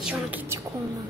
小吉公吗？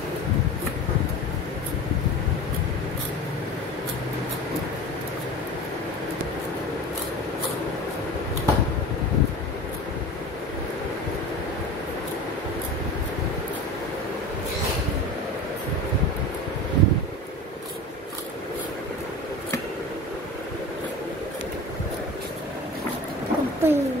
open.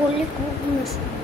Колик Мугмышев.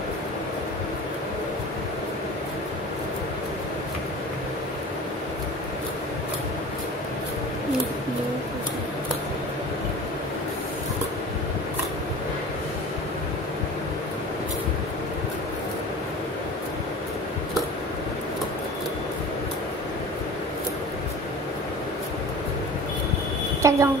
分钟